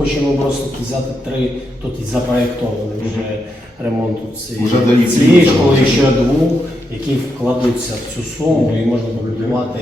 Хочемо просто взяти три, тут і запроєктований вже ремонт цієї, Уже цієї школи, вже. ще двох, які вкладуться в цю суму, і можна побудувати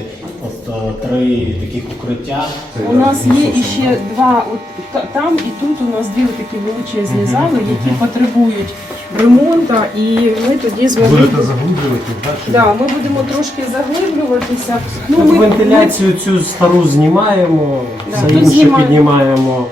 от, е, три таких укриття. У нас є іще два, от та- там і тут у нас дві такі величезні зали, які потребують ремонту, і ми тоді зможемо. Будете заглублювати далі. Да, ми будемо трошки заглиблюватися. Ну, ми, ми, вентиляцію цю стару знімаємо, Да, все тут інше знімаємо. піднімаємо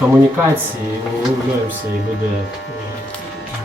комунікації, углубляємося і буде. е,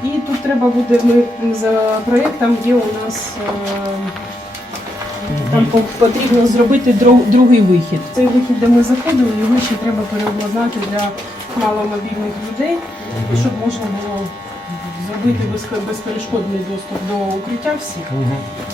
і тут треба буде, ми за проєктом є у нас. е, Там по- потрібно зробити другий вихід. Цей вихід, де ми заходили, його ще треба переобладнати для маломобільних людей, і щоб можна було зробити безперешкодний доступ до укриття всіх.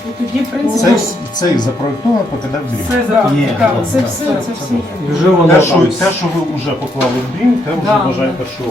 І тоді, в принципі, Цей, цей запроєктований покиде в дрім. Це, да, Є, так, да, це все, це- це це всі. І вже воно Те, що, там те, що ви вже поклали в дрім, те вже Да, вважаєте, що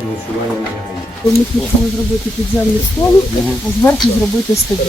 фінансування не є. Ми хочемо зробити підземну школу, а зверху зробити стадіон.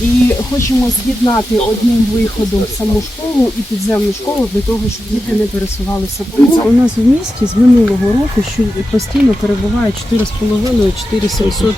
І хочемо з'єднати одним виходом саму школу і підземну школу для того, щоб діти не пересувалися по вулиці. У нас в місті з минулого року що постійно перебуває 4,5-4,700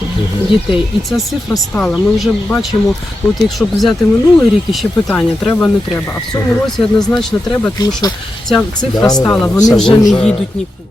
дітей. І ця цифра стала. Ми вже бачимо, от якщо взяти минулий рік, і ще питання, треба, не треба. А в цьому році однозначно треба, тому що ця цифра стала, вони вже не їдуть нікуди.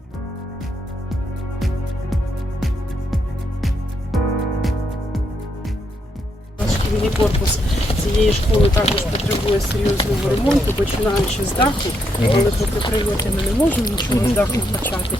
Шкільний корпус цієї школи також потребує серйозного ремонту, починаючи з даху, але поки прильоти ми не можемо нічого з даху почати.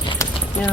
Е,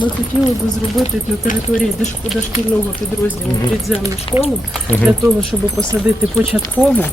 Ми хотіли би зробити на території дошкільного підрозділу підземну школу для того, щоб посадити початково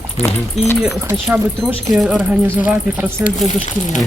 і хоча б трошки організувати процес для дошкільня.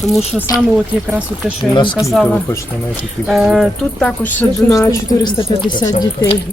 Тому що саме от якраз от те, що я вам казала, ви хочете на яку кількість? Е, Тут також на 450 дітей.